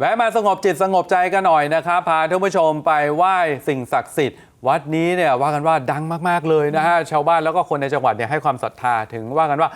แวะมาสงบจิตสงบใจกันหน่อยนะครับพาท่านผู้ชมไปไหว้สิ่งศักดิ์สิทธิ์วัดนี้เนี่ยว่ากันว่าดังมากๆเลยนะฮะชาวบ้านแล้วก็คนในจังหวัดเนี่ยให้ความศรัทธาถึงว่ากันว่า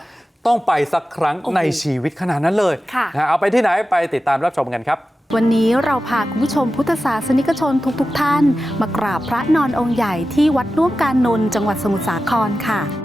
ต้องไปสักครั้งโอ้โหในชีวิตขนาดนั้นเลยค่ะนะฮะเอาไปที่ไหนไปติดตามรับชมกันครับวันนี้เราพาคุณผู้ชมพุทธศาสนิกชนทุกๆทท่าน มากราบพระนอนองค์ใหญ่ที่วัดน่วมการนนท์จังหวัดสมุทรสาครค่ะ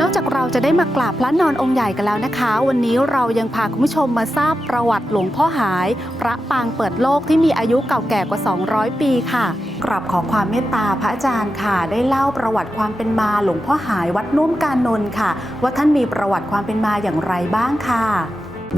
นอกจากเราจะได้มากราบพระนอนองค์ใหญ่กันแล้วนะคะ วันนี้เรายังพาคุณผู้ชมมาทราบประวัติหลวงพ่อหาย พระปางเปิดโลกที่มีอายุเก่าแก่กว่า 200 ปีค่ะกราบขอความเมตตาพระอาจารย์ค่ะ ได้เล่าประวัติความเป็นมาหลวงพ่อหายวัดน่วมการนนท์ค่ะ ว่าท่านมีประวัติความเป็นมาอย่างไรบ้างค่ะ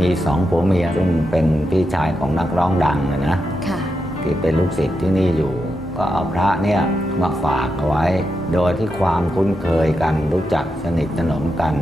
มีสองผัวเมียซึ่งเป็นพี่ชายของนักร้องดังนะนะค่ะที่เป็นลูกศิษย์ที่นี่อยู่ ก็เอาพระเนี่ยมาฝากเอาไว้ โดยที่ความคุ้นเคยกันรู้จักสนิทสนมกัน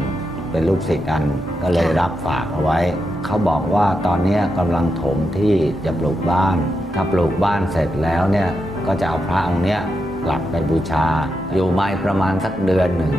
เป็นลูกศิษย์กันก็เลยค่ะรับฝากเอาไว้ เขาบอกว่าตอนเนี้ยกำลังถมที่จะปลูกบ้าน ถ้าปลูกบ้านเสร็จแล้วเนี่ยก็จะเอาพระองค์เนี้ยกลับไปบูชา อยู่ไม่ประมาณสักเดือนหนึ่ง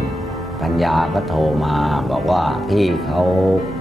ปัญญาก็โทรมาบอกว่าพี่เขา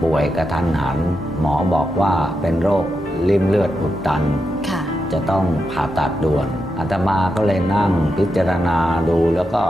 ป่วยกระทันหัน หมอบอกว่าเป็นโรคริ่มเลือดอุดตันค่ะจะต้องผ่าตัดด่วน อาตมาก็เลยนั่งพิจารณาดูแล้วก็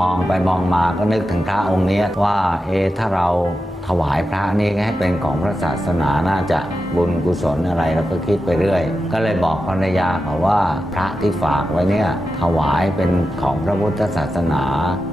มองไปมองมาก็นึกถึงพระองค์เนี้ยว่าเอะถ้าเราถวายพระนี่ให้เป็นของพระศาสนาน่าจะบุญกุศลอะไรเราก็คิดไปเรื่อย ก็เลยบอกภรรยาเขาว่าพระที่ฝากไว้เนี่ยถวายเป็นของพระพุทธศาสนา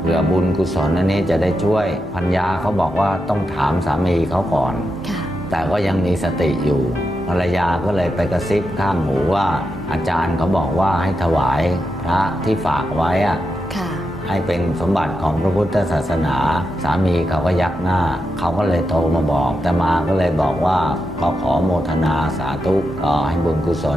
เพื่อบุญกุศลอันนี้จะได้ช่วยพัญญาเขาบอกว่าต้องถามสามีเขาก่อนค่ะแต่ก็ยังมีสติอยู่ ภรรยาก็เลยไปกระซิบข้างหูว่า อาจารย์เขาบอกว่าให้ถวายพระที่ฝากไว้อะค่ะให้เป็นสมบัติของพระพุทธศาสนา สามีเขาก็ยักหน้า เขาก็เลยโทรมาบอกแต่มาก็เลยบอกว่าขอขอโมทนาสาธุก็ให้บุญกุศล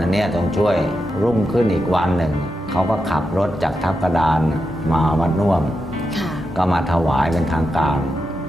นั้นเนี่ยต้องช่วยรุ่งขึ้นอีกวันหนึ่ง เขาก็ขับรถจากทับกระดานมาวัดน่วมค่ะก็มาถวายเป็นทางการ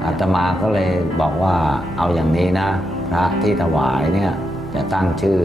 อาตมาก็เลยบอกว่าเอาอย่างนี้นะ พระที่ถวายเนี่ย จะตั้งชื่อ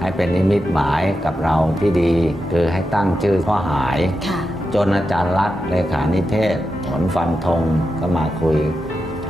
ให้เป็นนิมิตหมายกับเราที่ดี คือให้ตั้งชื่อพ่อหายค่ะจนอาจารย์รัตน์เลขานิเทศผลฟันธงก็มาคุย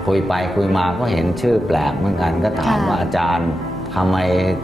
คุยไปคุยมาก็เห็นชื่อแปลกเหมือนกันก็ถามค่ะว่าอาจารย์ทำไม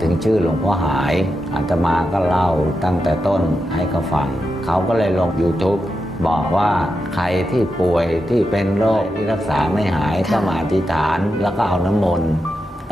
ถึงชื่อหลวงพ่อหายอาตมาก็เล่าตั้งแต่ต้นให้เขาฟัง เขาก็เลยลง YouTube บอกว่าใครที่ป่วยที่เป็นโรคที่รักษาไม่หายก็มาอธิษฐาน แล้วก็เอาน้ำมนต์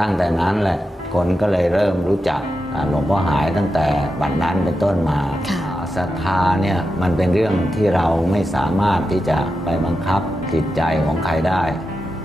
ตั้งแต่นั้นแหละ คนก็เลยเริ่มรู้จักอ่าหลวงพ่อหายตั้งแต่บัดนั้นเป็นต้นมาค่ะศรัทธาเนี่ยมันเป็นเรื่องที่เราไม่สามารถที่จะไปบังคับจิตใจของใครได้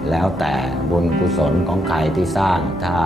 แล้วแต่บุญกุศลของใครที่สร้าง ถ้า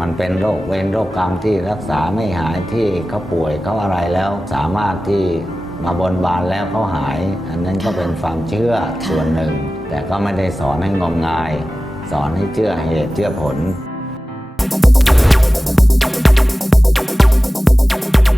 มันเป็นโรคเวรโรคกรรมที่รักษาไม่หายที่เขาป่วยเขาอะไรแล้วสามารถที่มาบนบานแล้วเขาหาย อันนั้นก็เป็นความเชื่อส่วนหนึ่ง แต่ก็ไม่ได้สอนให้งมงาย สอนให้เชื่อเหตุเชื่อผล